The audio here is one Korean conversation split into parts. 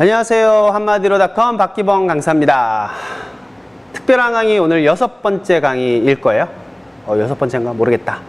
안녕하세요. 한마디로닷컴 박기범 강사입니다. 특별한 강의 오늘 여섯 번째 강의일 거예요. 어, 여섯 번째인가 모르겠다.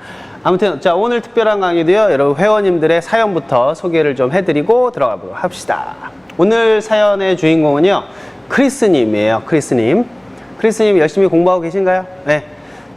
아무튼 자 오늘 특별한 강의도요. 여러분 회원님들의 사연부터 소개를 좀 해드리고 들어가 보도록 합시다. 오늘 사연의 주인공은요. 크리스님이에요. 크리스님. 크리스님 열심히 공부하고 계신가요? 네.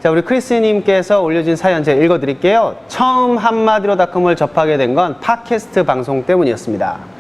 자, 우리 크리스님께서 올려준 사연 제가 읽어드릴게요. 처음 한마디로닷컴을 접하게 된 건 팟캐스트 방송 때문이었습니다.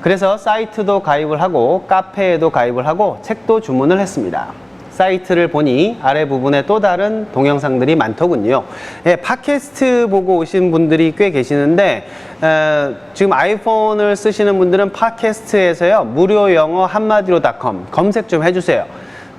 그래서 사이트도 가입을 하고 카페에도 가입을 하고 책도 주문을 했습니다. 사이트를 보니 아래 부분에 또 다른 동영상들이 많더군요. 예, 팟캐스트 보고 오신 분들이 꽤 계시는데 어, 지금 아이폰을 쓰시는 분들은 팟캐스트에서요 무료 영어 한마디로닷컴 검색 좀 해주세요.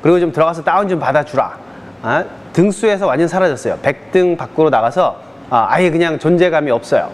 그리고 좀 들어가서 다운 좀 받아주라. 아, 등수에서 완전 사라졌어요. 100등 밖으로 나가서 아, 아예 그냥 존재감이 없어요.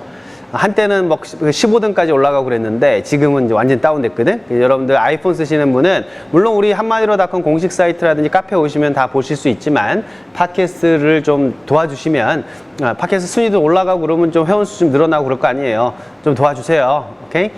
한때는 뭐 15등까지 올라가고 그랬는데 지금은 이제 완전 다운됐거든. 여러분들 아이폰 쓰시는 분은 물론 우리 한마디로닷컴 공식 사이트라든지 카페 오시면 다 보실 수 있지만 팟캐스트를 좀 도와주시면 아, 팟캐스트 순위도 올라가고 그러면 좀 회원 수 좀 늘어나고 그럴 거 아니에요. 좀 도와주세요. 오케이?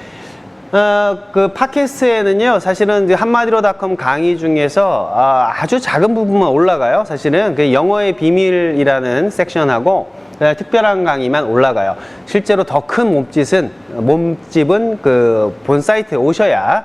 어, 그 팟캐스트에는요, 사실은 한마디로닷컴 강의 중에서 아, 아주 작은 부분만 올라가요. 사실은 그 영어의 비밀이라는 섹션하고 그 특별한 강의만 올라가요. 실제로 더 큰 몸짓은 몸집은 그 본 사이트에 오셔야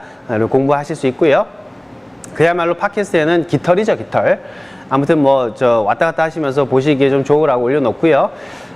공부하실 수 있고요. 그야말로 팟캐스트에는 깃털이죠, 깃털. 아무튼 뭐 저 왔다 갔다 하시면서 보시기에 좀 좋으라고 올려놓고요.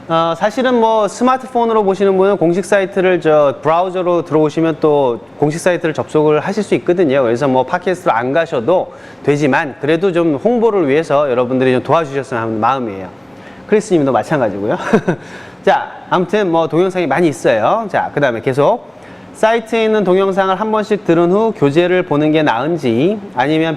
어, 사실은 뭐 스마트폰으로 보시는 분은 공식 사이트를 저 브라우저로 들어오시면 또 공식 사이트를 접속을 하실 수 있거든요. 그래서 뭐 팟캐스트로 안 가셔도 되지만 그래도 좀 홍보를 위해서 여러분들이 좀 도와주셨으면 하는 마음이에요. 크리스님도 마찬가지고요. 자, 아무튼 뭐 동영상이 많이 있어요. 자, 그 다음에 계속 사이트에 있는 동영상을 한 번씩 들은 후 교재를 보는 게 나은지 아니면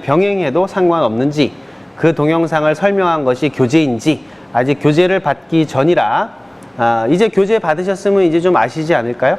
병행해도 상관없는지 그 동영상을 설명한 것이 교재인지 아직 교재를 받기 전이라 아, 이제 교재 받으셨으면 이제 좀 아시지 않을까요?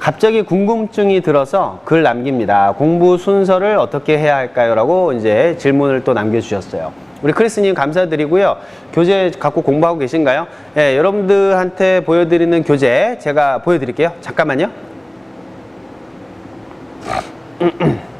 갑자기 궁금증이 들어서 글 남깁니다. 공부 순서를 어떻게 해야 할까요? 라고 이제 질문을 또 남겨주셨어요. 우리 크리스님 감사드리고요. 교재 갖고 공부하고 계신가요? 예, 여러분들한테 보여드리는 교재 제가 보여드릴게요. 잠깐만요.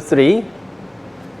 쓰리.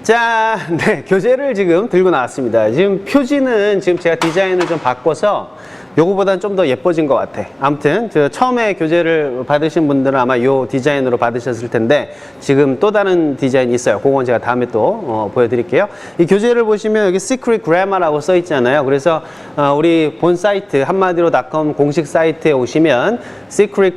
자, 네, 교재를 지금 들고 나왔습니다. 지금 표지는 지금 제가 디자인을 좀 바꿔서 요거보다는 좀 더 예뻐진 것 같아. 아무튼 저 처음에 교재를 받으신 분들은 아마 요 디자인으로 받으셨을 텐데 지금 또 다른 디자인이 있어요. 그건 제가 다음에 또 어, 보여드릴게요. 이 교재를 보시면 여기 Secret Grammar라고 써 있잖아요. 그래서 어, 우리 본 사이트 한마디로 닷컴 공식 사이트에 오시면 Secret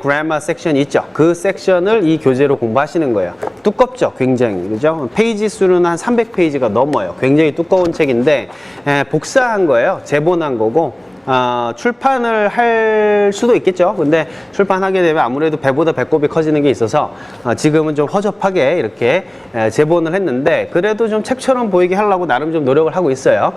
Grammar 섹션이 있죠. 그 섹션을 이 교재로 공부하시는 거예요. 두껍죠, 굉장히 그죠? 페이지 수는 한 300페이지가 넘어요. 굉장히 두꺼운 책인데 에, 복사한 거예요. 재본한 거고. 어, 출판을 할 수도 있겠죠. 근데 출판하게 되면 아무래도 배보다 배꼽이 커지는 게 있어서 어, 지금은 좀 허접하게 이렇게 에, 재본을 했는데 그래도 좀 책처럼 보이게 하려고 나름 좀 노력을 하고 있어요.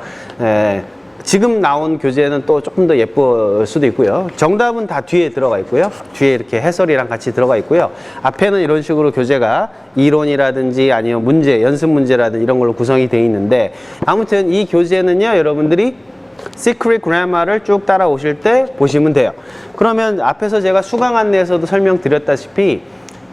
에, 지금 나온 교재는 또 조금 더 예쁠 수도 있고요. 정답은 다 뒤에 들어가 있고요. 뒤에 이렇게 해설이랑 같이 들어가 있고요. 앞에는 이런 식으로 교재가 이론이라든지 아니면 문제, 연습 문제라든지 이런 걸로 구성이 되어 있는데 아무튼 이 교재는요, 여러분들이 Secret Grammar를 쭉 따라오실 때 보시면 돼요. 그러면 앞에서 제가 수강 안내에서도 설명드렸다시피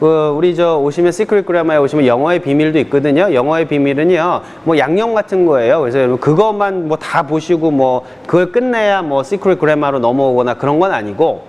그 우리 저 오시면 시크릿 그래머에 오시면 영어의 비밀도 있거든요. 영어의 비밀은요. 뭐 양념 같은 거예요. 그래서 여러분 그것만 뭐 다 보시고 뭐 그걸 끝내야 뭐 시크릿 그래머로 넘어오거나 그런 건 아니고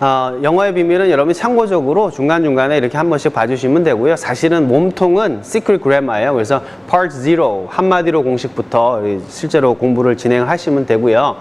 어, 영어의 비밀은 여러분이 참고적으로 중간중간에 이렇게 한 번씩 봐주시면 되고요. 사실은 몸통은 Secret Grammar예요. 그래서 Part Zero, 한마디로 공식부터 실제로 공부를 진행하시면 되고요.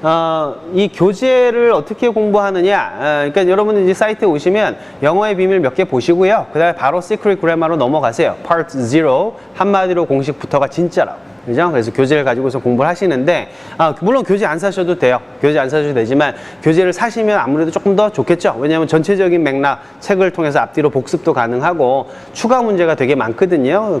어, 이 교재를 어떻게 공부하느냐. 어, 그러니까 여러분 이제 사이트에 오시면 영어의 비밀 몇 개 보시고요. 그 다음에 바로 Secret Grammar로 넘어가세요. Part Zero, 한마디로 공식부터가 진짜라. 그죠? 그래서 교재를 가지고서 공부를 하시는데, 아, 물론 교재 안 사셔도 돼요. 교재 안 사셔도 되지만, 교재를 사시면 아무래도 조금 더 좋겠죠? 왜냐하면 전체적인 맥락, 책을 통해서 앞뒤로 복습도 가능하고, 추가 문제가 되게 많거든요.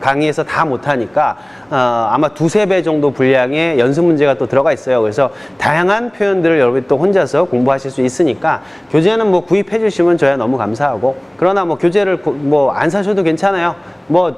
강의에서 다 못하니까, 어, 아마 두세 배 정도 분량의 연습 문제가 또 들어가 있어요. 그래서 다양한 표현들을 여러분이 또 혼자서 공부하실 수 있으니까, 교재는 뭐 구입해 주시면 저야 너무 감사하고, 그러나 뭐 교재를 뭐 안 사셔도 괜찮아요. 뭐,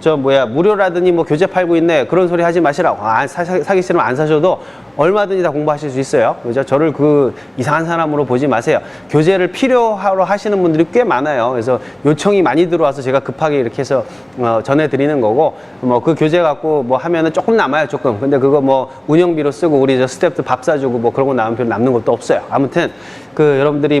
저 뭐야 무료라더니 뭐 교재 팔고 있네. 그런 소리 하지 마시라고. 아, 사, 사- 사기 싫으면 안 사셔도 얼마든지 다 공부하실 수 있어요. 그죠? 저를 그 이상한 사람으로 보지 마세요. 교재를 필요하러 하시는 분들이 꽤 많아요. 그래서 요청이 많이 들어와서 제가 급하게 이렇게 해서 어, 전해드리는 거고 뭐 그 교재 갖고 뭐 하면은 조금 남아요 조금. 근데 그거 뭐 운영비로 쓰고 우리 저 스태프들 밥 사주고 뭐 그런 거 남으면 별로 남는 것도 없어요. 아무튼 그 여러분들이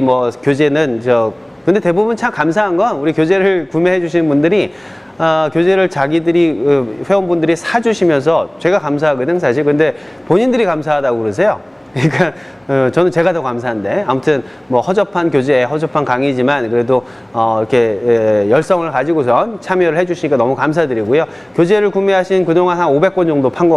뭐 교재는 저 근데 대부분 참 감사한 건 우리 교재를 구매해 주시는 분들이 어, 교재를 자기들이 어, 회원분들이 사주시면서 제가 감사하거든 사실. 근데 본인들이 감사하다고 그러세요. 그러니까 어, 저는 제가 더 감사한데. 아무튼 뭐 허접한 교재 허접한 강의지만 그래도 어, 이렇게 에, 열성을 가지고선 참여를 해주시니까 너무 감사드리고요. 교재를 구매하신 그동안 한 500권 정도 판 것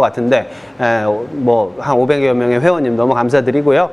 같은데 뭐 한 500여 명의 회원님 너무 감사드리고요.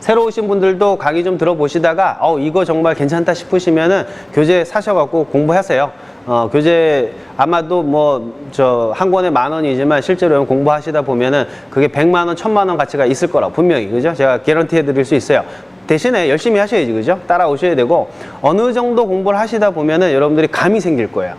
새로 오신 분들도 강의 좀 들어보시다가 어 이거 정말 괜찮다 싶으시면은 교재 사셔갖고 공부하세요. 어 교재 아마도 뭐 저 한 권에 만 원이지만 실제로 공부하시다 보면은 그게 백만 원, 천만 원 가치가 있을 거라 분명히 그죠? 제가 개런티 해드릴 수 있어요. 대신에 열심히 하셔야지 그죠? 따라오셔야 되고 어느 정도 공부를 하시다 보면은 여러분들이 감이 생길 거예요.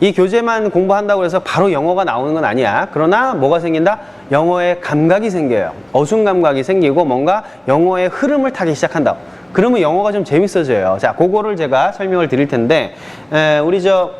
이 교재만 공부한다고 해서 바로 영어가 나오는 건 아니야. 그러나 뭐가 생긴다? 영어의 감각이 생겨요. 어순 감각이 생기고 뭔가 영어의 흐름을 타기 시작한다. 그러면 영어가 좀 재밌어져요. 자, 그거를 제가 설명을 드릴 텐데, 에, 우리 저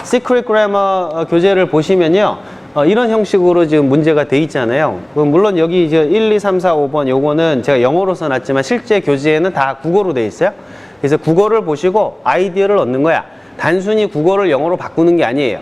Secret Grammar 어, 교재를 보시면요. 어, 이런 형식으로 지금 문제가 돼 있잖아요. 그 물론 여기 이제 1, 2, 3, 4, 5번 요거는 제가 영어로 써놨지만 실제 교재에는 다 국어로 돼 있어요. 그래서 국어를 보시고 아이디어를 얻는 거야. 단순히 국어를 영어로 바꾸는 게 아니에요.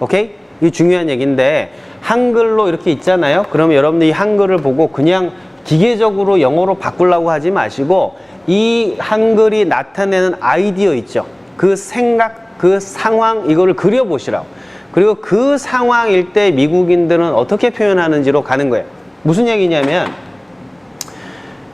오케이? 이 중요한 얘기인데 한글로 이렇게 있잖아요. 그러면 여러분들이 한글을 보고 그냥 기계적으로 영어로 바꾸려고 하지 마시고 이 한글이 나타내는 아이디어 있죠. 그 생각, 그 상황 이거를 그려보시라고. 그리고 그 상황일 때 미국인들은 어떻게 표현하는지로 가는 거예요. 무슨 얘기냐면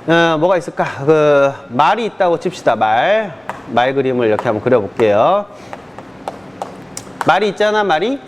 어, 뭐가 있을까? 그 말이 있다고 칩시다. 말. 말 그림을 이렇게 한번 그려볼게요. 말이 있잖아, 말이.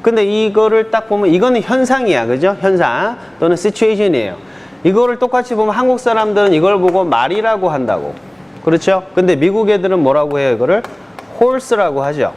근데 이거를 딱 보면 이거는 현상이야, 그죠? 현상 또는 시츄에이션이에요. 이거를 똑같이 보면 한국 사람들은 이걸 보고 말이라고 한다고. 그렇죠? 근데 미국 애들은 뭐라고 해요, 이거를? horse라고 하죠.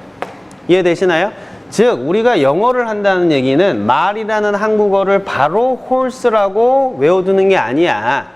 이해되시나요? 즉, 우리가 영어를 한다는 얘기는 말이라는 한국어를 바로 horse라고 외워두는 게 아니야.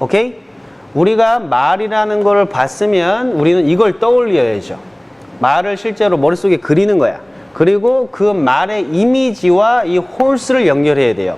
오케이? 우리가 말이라는 거를 봤으면 우리는 이걸 떠올려야죠. 말을 실제로 머릿속에 그리는 거야. 그리고 그 말의 이미지와 이 horse를 연결해야 돼요.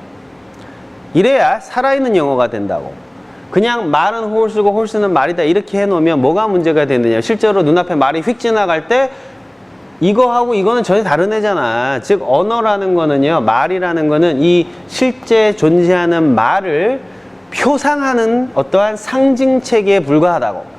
이래야 살아있는 영어가 된다고. 그냥 말은 horse고 horse는 말이다 이렇게 해놓으면 뭐가 문제가 되느냐. 실제로 눈앞에 말이 휙 지나갈 때 이거하고 이거는 전혀 다른 애잖아. 즉 언어라는 거는요. 말이라는 거는 이 실제 존재하는 말을 표상하는 어떠한 상징 체계에 불과하다고.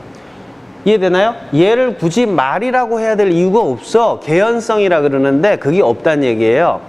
이해되나요? 얘를 굳이 말이라고 해야 될 이유가 없어. 개연성이라 그러는데 그게 없다는 얘기예요.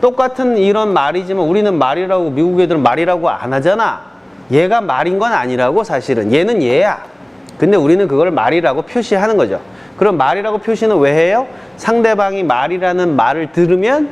똑같은 이런 말이지만 우리는 말이라고 미국 애들은 말이라고 안 하잖아. 얘가 말인 건 아니라고 사실은. 얘는 얘야. 근데 우리는 그걸 말이라고 표시하는 거죠. 그럼 말이라고 표시는 왜 해요? 상대방이 말이라는 말을 들으면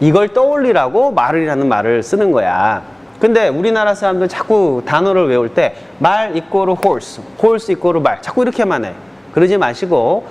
이걸 떠올리라고 말이라는 말을 쓰는 거야. 근데 우리나라 사람들 자꾸 단어를 외울 때 말 이꼬르 horse, horse 이꼬르 말 자꾸 이렇게만 해. 그러지 마시고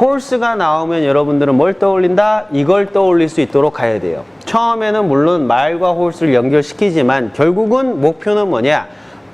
horse가 나오면 여러분들은 뭘 떠올린다? 이걸 떠올릴 수 있도록 가야 돼요. 처음에는 물론 말과 horse를 연결시키지만 결국은 목표는 뭐냐?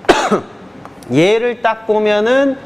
얘를 딱 보면은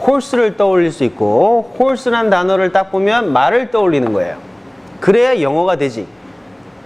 horse를 떠올릴 수 있고 horse란 단어를 딱 보면 말을 떠올리는 거예요. 그래야 영어가 되지.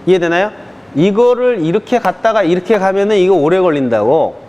이해되나요? 이거를 이렇게 갔다가 이렇게 가면은 이거 오래 걸린다고.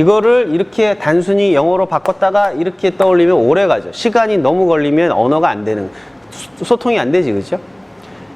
이거를 이렇게 단순히 영어로 바꿨다가 이렇게 떠올리면 오래 가죠. 시간이 너무 걸리면 언어가 안 되는, 소- 소통이 안 되지, 그죠?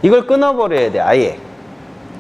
이걸 끊어버려야 돼, 아예.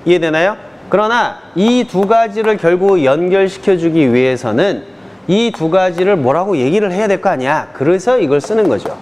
이해되나요? 그러나 이 두 가지를 결국 연결시켜주기 위해서는 이 두 가지를 뭐라고 얘기를 해야 될 거 아니야. 그래서 이걸 쓰는 거죠.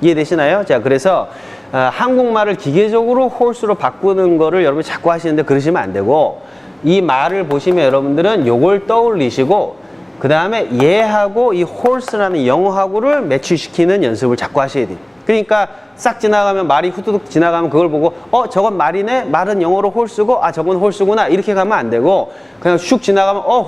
이해되시나요? 자, 그래서 어, 한국말을 기계적으로 홀수로 바꾸는 거를 여러분 자꾸 하시는데 그러시면 안 되고 이 말을 보시면 여러분들은 요걸 떠올리시고 그 다음에 얘하고 이 horse라는 영어하고를 매치시키는 연습을 자꾸 하셔야 돼요. 그러니까 싹 지나가면 말이 후두둑 지나가면 그걸 보고 어 저건 말이네 말은 영어로 horse고 아 저건 horse구나 이렇게 가면 안 되고 그냥 슉 지나가면 어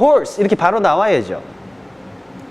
horse 이렇게 바로 나와야죠.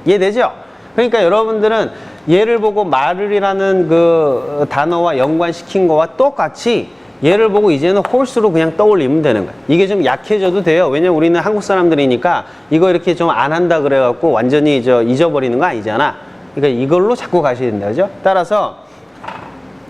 이해되죠? 그러니까 여러분들은 얘를 보고 말을이라는 그 단어와 연관시킨 거와 똑같이 얘를 보고 이제는 홀수로 그냥 떠올리면 되는 거야. 이게 좀 약해져도 돼요. 왜냐면 우리는 한국 사람들이니까 이거 이렇게 좀 안 한다 그래갖고 완전히 저 잊어버리는 거 아니잖아. 그러니까 이걸로 자꾸 가셔야 된다. 그죠? 따라서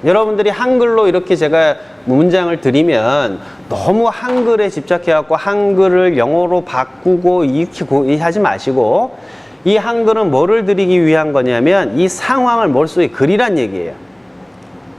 여러분들이 한글로 이렇게 제가 문장을 드리면 너무 한글에 집착해갖고 한글을 영어로 바꾸고 이렇게 고- 이 하지 마시고 이 한글은 뭐를 드리기 위한 거냐면 이 상황을 머릿속에 그리란 얘기예요.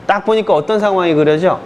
딱 보니까 어떤 상황이 그려져?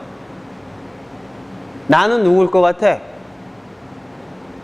나는 누굴 것 같아?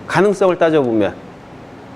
가능성을 따져보면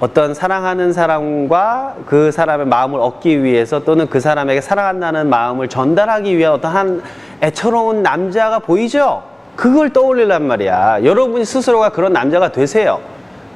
어떤 사랑하는 사람과 그 사람의 마음을 얻기 위해서 또는 그 사람에게 사랑한다는 마음을 전달하기 위한 어떤 한 애처로운 남자가 보이죠? 그걸 떠올리란 말이야. 여러분이 스스로가 그런 남자가 되세요.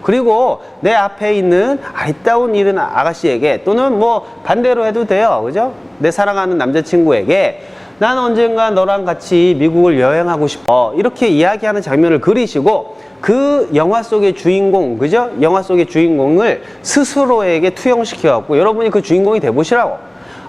그리고 내 앞에 있는 아리따운 이른 아가씨에게 또는 뭐 반대로 해도 돼요. 그죠? 내 사랑하는 남자친구에게 난 언젠가 너랑 같이 미국을 여행하고 싶어. 이렇게 이야기하는 장면을 그리시고 그 영화 속의 주인공, 그죠? 영화 속의 주인공을 스스로에게 투영시켜 갖고 여러분이 그 주인공이 돼 보시라고.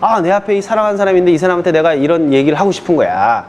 아, 내 앞에 이 사랑하는 사람인데 이 사람한테 내가 이런 얘기를 하고 싶은 거야.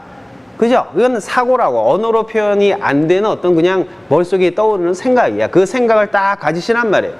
그죠? 이건 사고라고. 언어로 표현이 안 되는 어떤 그냥 머릿속에 떠오르는 생각이야. 그 생각을 딱 가지시란 말이에요.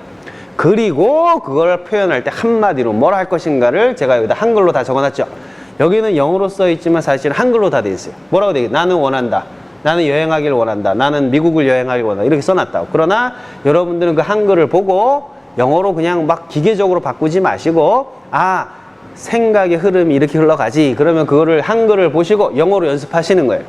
그리고 그걸 표현할 때 한마디로 뭘 할 것인가를 제가 여기다 한글로 다 적어놨죠. 여기는 영어로 써 있지만 사실 한글로 다 돼 있어요. 뭐라고 돼? 있- 나는 원한다. 나는 여행하길 원한다. 나는 미국을 여행하길 원한다. 이렇게 써놨다고. 그러나 여러분들은 그 한글을 보고 영어로 그냥 막 기계적으로 바꾸지 마시고 아 생각의 흐름이 이렇게 흘러가지. 그러면 그거를 한글을 보시고 영어로 연습하시는 거예요.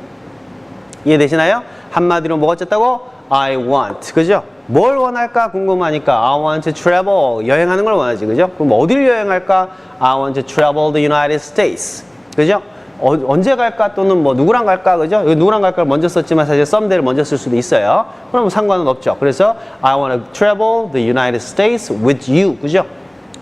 이해되시나요? 한마디로 뭐가 쨌다고? I want. 그죠? 뭘 원할까 궁금하니까 I want to travel. 여행하는 걸 원하지. 그죠? 그럼 어딜 여행할까? I want to travel the United States. 그죠? 어, 언제 갈까 또는 뭐 누구랑 갈까 그죠? 여기 누구랑 갈까를 먼저 썼지만 사실 썸데이를 먼저 쓸 수도 있어요. 그럼 뭐 상관은 없죠. 그래서 I want to travel the United States with you. 그죠?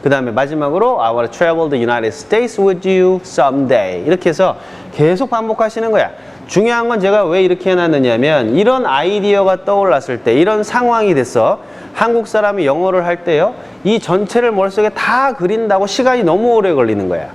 그 다음에 마지막으로 I want to travel the United States with you someday. 이렇게 해서 계속 반복하시는 거야. 중요한 건 제가 왜 이렇게 해놨느냐면 이런 아이디어가 떠올랐을 때 이런 상황이 돼서 한국 사람이 영어를 할 때요. 이 전체를 머릿속에 다 그린다고 시간이 너무 오래 걸리는 거야.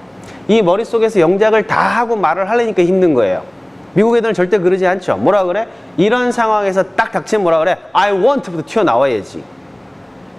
이 머릿속에서 영작을 다 하고 말을 하려니까 힘든 거예요. 미국 애들은 절대 그러지 않죠. 뭐라 그래? 이런 상황에서 딱 닥치면 뭐라 그래? I want부터 튀어나와야지.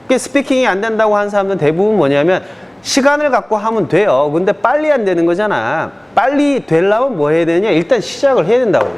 그 스피킹이 안 된다고 하는 사람들은 대부분 뭐냐면 시간을 갖고 하면 돼요. 근데 빨리 안 되는 거잖아. 빨리 되려면 뭐 해야 되냐? 일단 시작을 해야 된다고.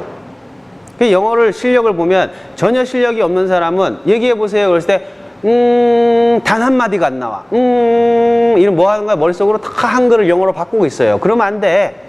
그 영어를 실력을 보면 전혀 실력이 없는 사람은 얘기해 보세요. 그랬을 때, 음, 단 한마디가 안 나와. 음, 이런 뭐 하는 거야? 머릿속으로 다 한글을 영어로 바꾸고 있어요. 그러면 안 돼.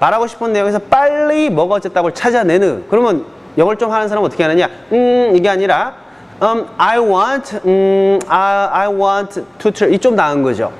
말하고 싶은 내용에서 빨리 어쨌다고 찾아내는. 그러면 영어를 좀 하는 사람은 어떻게 하느냐? 음, 이게 아니라, 음, I want, 음, I, I want to, tra- 이좀 나은 거죠.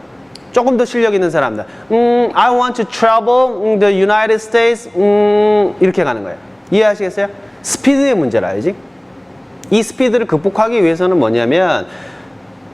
조금 더 실력 있는 사람들. 음, I want to travel 음, the United States, 음, 이렇게 가는 거예요. 이해하시겠어요? 스피드의 문제라, 알지? 이 스피드를 극복하기 위해서는 뭐냐면,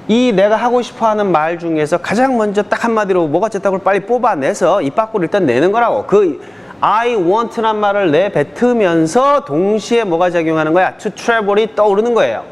이 내가 하고 싶어 하는 말 중에서 가장 먼저 딱 한마디로 뭐가 쨌다고 빨리 뽑아내서 입 밖으로 일단 내는 거라고. 그 I want란 말을 내뱉으면서 동시에 뭐가 작용하는 거야? To travel이 떠오르는 거예요.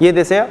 이해되세요?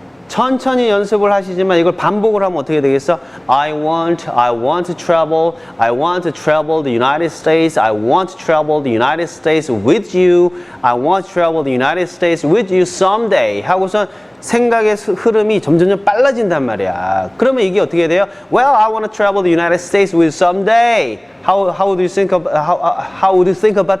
천천히 연습을 하시지만 이걸 반복을 하면 어떻게 되겠어? I want, I want to travel, I want to travel the United States, I want to travel the United States with you, I want to travel the United States with you someday. 하고선 생각의 스- 흐름이 점점 빨라진단 말이야. 그러면 이게 어떻게 돼요? Well, I want to travel the United States with someday. How, how do you think of, how, how would you think about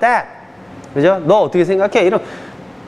that? 그죠? 너 어떻게 생각해? 이런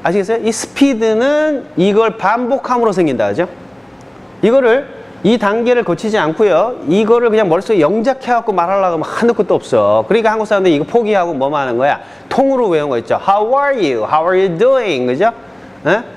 아시겠어요? 이 스피드는 이걸 반복함으로 생긴다. 그죠? 이거를 이 단계를 거치지 않고요. 이거를 그냥 머릿속에 영작해갖고 말하려고 하면 한도 끝도 없어. 그러니까 한국 사람들이 이거 포기하고 뭐만 하는 거야? 통으로 외운 거 있죠. How are you? How are you doing? 그죠? 에?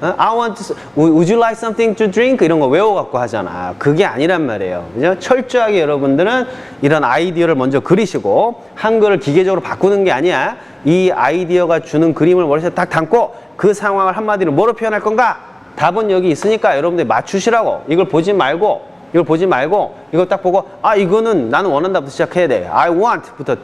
어? I want to, would you like something to drink? 이런 거 외워갖고 하잖아. 그게 아니란 말이에요. 그죠? 철저하게 여러분들은 이런 아이디어를 먼저 그리시고, 한글을 기계적으로 바꾸는 게 아니야. 이 아이디어가 주는 그림을 머릿속에 딱 담고, 그 상황을 한마디로 뭐로 표현할 건가? 답은 여기 있으니까 여러분들 맞추시라고. 이걸 보지 말고, 이걸 보지 말고, 이거 딱 보고, 아, 이거는 나는 원한다부터 시작해야 돼. I want 부터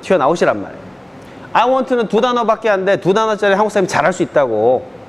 튀어나오시란 말이에요. I want는 두 단어밖에 안 돼. 두 단어짜리 한국 사람이 잘할 수 있다고.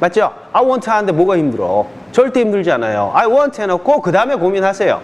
맞죠? I want 하는데 뭐가 힘들어? 절대 힘들지 않아요. I want 해놓고 그 다음에 고민하세요.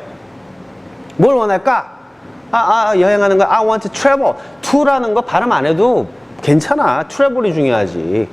뭘 원할까? 아, 아, 여행하는 거, I want to travel. to라는 거 발음 안 해도 괜찮아. travel이 중요하지.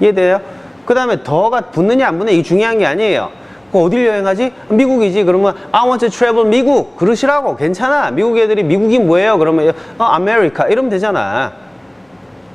이해돼요? 그 다음에 더가 붙느냐 안 붙느냐 이게 중요한 게 아니에요. 그 어딜 여행하지? 미국이지. 그러면 I want to travel 미국. 그러시라고. 괜찮아. 미국 애들이 미국이 뭐예요? 그러면 어, 아메리카. 이러면 되잖아.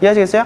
이해하시겠어요?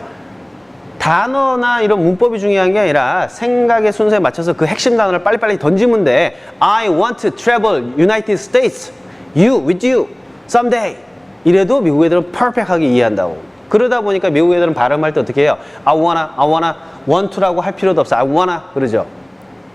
단어나 이런 문법이 중요한 게 아니라 생각의 순서에 맞춰서 그 핵심 단어를 빨리빨리 던지면 돼. I want to travel United States. You with you someday. 이래도 미국 애들은 퍼펙하게 이해한다고. 그러다 보니까 미국 애들은 발음할 때 어떻게 해요? I wanna, I wanna, want to라고 할 필요도 없어. I wanna 그러죠.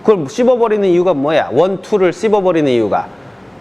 그걸 씹어버리는 이유가 뭐야? want to를 씹어버리는 이유가.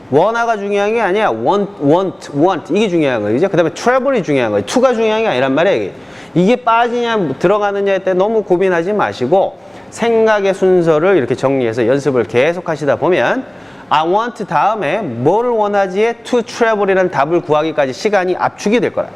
원화가 중요한 게 아니야. want, want, want. 이게 중요한 거죠. 그 다음에 travel이 중요한 거예요. to가 중요한 게 아니란 말이야. 이게. 이게 빠지냐, 들어가느냐에 때 너무 고민하지 마시고 생각의 순서를 이렇게 정리해서 연습을 계속 하시다 보면 I want 다음에 뭐를 원하지에 to travel이라는 답을 구하기까지 시간이 압축이 될 거라.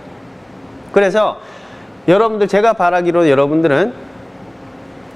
그래서 여러분들 제가 바라기로 여러분들은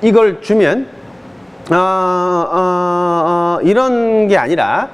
이걸 주면 어, 어, 어, 이런 게 아니라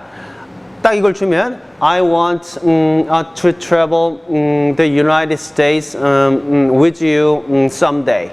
딱 이걸 주면 I want 음, uh, to travel 음, the United States 음, 음, with you 음, someday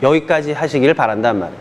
여기까지 하시길 바란단 말이에요.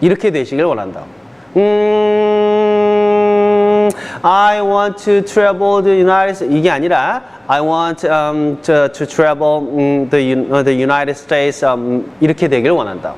이렇게 되시길 원한다. 음, I want to travel the United States 이게 아니라 I want um, to, to travel 음, the, uh, the United States 음, 이렇게 되길 원한다.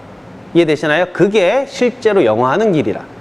이해되시나요? 그게 실제로 영어하는 길이라.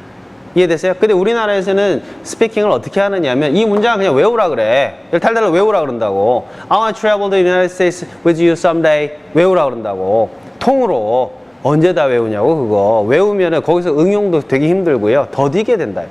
이해되세요? 근데 우리나라에서는 스피킹을 어떻게 하느냐면 이 문장을 그냥 외우라 그래. 달달달 외우라 그런다고. I want to travel the United States with you someday. 외우라 그런다고. 통으로. 언제 다 외우냐고 그거. 외우면은 거기서 응용도 되게 힘들고요. 더디게 된다.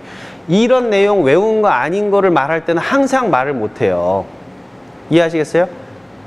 이런 내용 외운 거 아닌 거를 말할 때는 항상 말을 못 해요. 이해하시겠어요?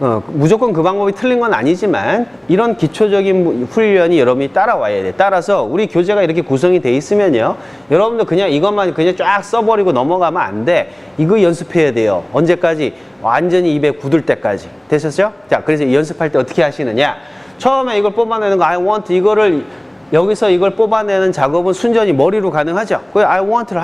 어, 무조건 그 방법이 틀린 건 아니지만 이런 기초적인 훈련이 여러분이 따라와야 돼. 따라서 우리 교재가 이렇게 구성이 돼 있으면요. 여러분들 그냥 이것만 그냥 쫙 써버리고 넘어가면 안 돼. 이거 연습해야 돼요. 언제까지? 완전히 입에 굳을 때까지. 되셨죠? 자, 그래서 이 연습할 때 어떻게 하시느냐? 처음에 이걸 뽑아내는 거 I want 이거를 여기서 이걸 뽑아내는 작업은 순전히 머리로 가능하죠. 그 I want를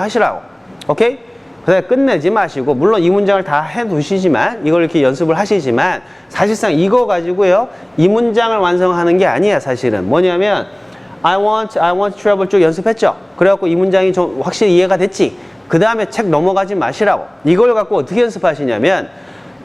하시라고. 오케이? 그래 끝내지 마시고 물론 이 문장을 다 해두시지만 이걸 이렇게 연습을 하시지만 사실상 이거 가지고요 이 문장을 완성하는 게 아니야 사실은. 뭐냐면 I want I want travel 쭉 연습했죠? 그래갖고 이 문장이 좀 확실히 이해가 됐지? 그 다음에 책 넘어가지 마시라고. 이걸 갖고 어떻게 연습하시냐면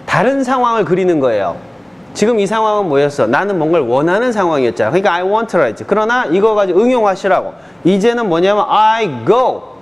다른 상황을 그리는 거예요. 지금 이 상황은 뭐였어? 나는 뭔가를 원하는 상황이었잖아. 그러니까 I want라 했지 그러나 이거 가지고 응용하시라고. 이제는 뭐냐면 I go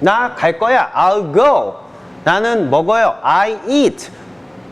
나 갈 거야. I'll go. 나는 먹어요. I eat.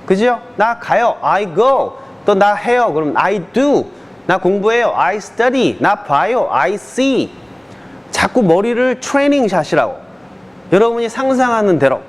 그죠? 나 가요. I go. 또 나 해요. 그럼 I do. 나 공부해요. I study. 나 봐요. I see. 자꾸 머리를 트레이닝 샷이라고. 여러분이 상상하는 대로.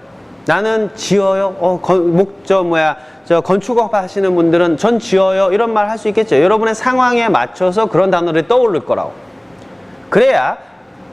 나는 지어요. 어, 건, 목, 저, 뭐야, 저, 건축업 하시는 분들은 전 지어요. 이런 말 할 수 있겠죠. 여러분의 상황에 맞춰서 그런 단어를 떠올릴 거라고. 그래야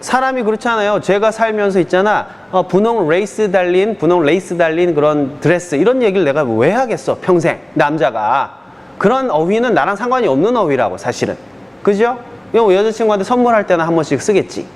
사람이 그렇잖아요. 제가 살면서 있잖아. 어, 분홍 레이스 달린, 분홍 레이스 달린 그런 드레스. 이런 얘기를 내가 왜 하겠어, 평생. 남자가. 그런 어휘는 나랑 상관이 없는 어휘라고, 사실은. 그죠? 여자친구한테 선물할 때는 한 번씩 쓰겠지.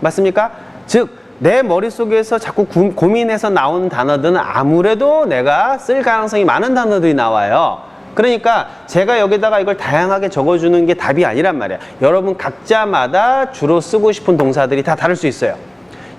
맞습니까? 즉, 내 머릿속에서 자꾸 구- 고민해서 나오는 단어들은 아무래도 내가 쓸 가능성이 많은 단어들이 나와요. 그러니까 제가 여기다가 이걸 다양하게 적어주는 게 답이 아니란 말이야. 여러분 각자마다 주로 쓰고 싶은 동사들이 다 다를 수 있어요.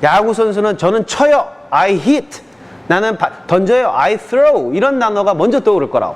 야구 선수는 저는 쳐요. I hit. 나는 바- 던져요. I throw. 이런 단어가 먼저 떠오를 거라고.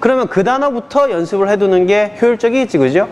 그러면 그 단어부터 연습을 해두는 게 효율적이겠지, 그죠?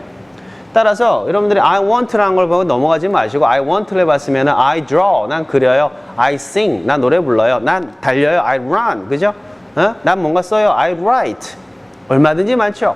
따라서 여러분들이 I want라는 걸 보고 넘어가지 마시고 I want를 해봤으면 I draw, 난 그려요. I sing, 난 노래 불러요. 난 달려요. I run, 그죠? 어? 난 뭔가 써요. I write. 얼마든지 많죠.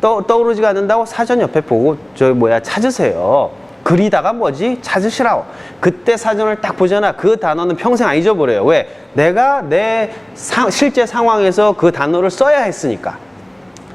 떠, 떠오르지가 않는다고 사전 옆에 보고 저 뭐야 찾으세요. 그리다가 뭐지? 찾으시라고. 그때 사전을 딱 보잖아. 그 단어는 평생 안 잊어버려요. 왜? 내가 내 상- 실제 상황에서 그 단어를 써야 했으니까.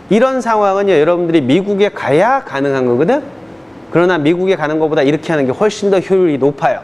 이런 상황은요, 여러분들이 미국에 가야 가능한 거거든? 그러나 미국에 가는 것보다 이렇게 하는 게 훨씬 더 효율이 높아요.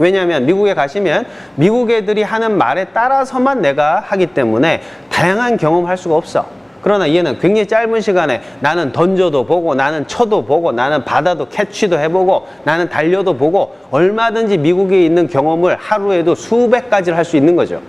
왜냐하면 미국에 가시면 미국 애들이 하는 말에 따라서만 내가 하기 때문에 다양한 경험을 할 수가 없어. 그러나 얘는 굉장히 짧은 시간에 나는 던져도 보고 나는 쳐도 보고 나는 받아도 캐치도 해보고 나는 달려도 보고 얼마든지 미국에 있는 경험을 하루에도 수백 가지를 할 수 있는 거죠.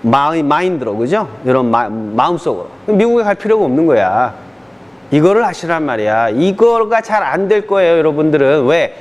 마이, 마인드로, 그죠? 이런 마, 마음속으로. 미국에 갈 필요가 없는 거야. 이거를 하시란 말이야. 이거가 잘 안 될 거예요, 여러분들은. 왜?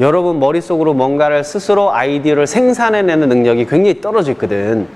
여러분 머릿속으로 뭔가를 스스로 아이디어를 생산해내는 능력이 굉장히 떨어져 있거든.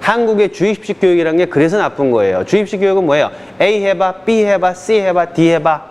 한국의 주입식 교육이라는 게 그래서 나쁜 거예요. 주입식 교육은 뭐예요? A 해봐, B 해봐, C 해봐, D 해봐.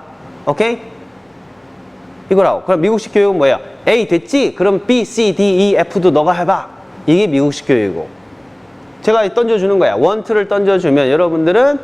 오케이? 이거라고. 그럼 미국식 교육은 뭐예요? A 됐지? 그럼 B, C, D, E, F도 너가 해봐. 이게 미국식 교육이고. 제가 던져주는 거야. 원투를 던져주면 여러분들은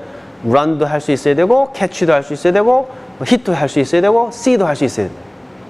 런도 할 수 있어야 되고, 캐치도 할 수 있어야 되고, 히트도 할 수 있어야 되고, C도 할 수 있어야 돼.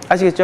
아시겠죠?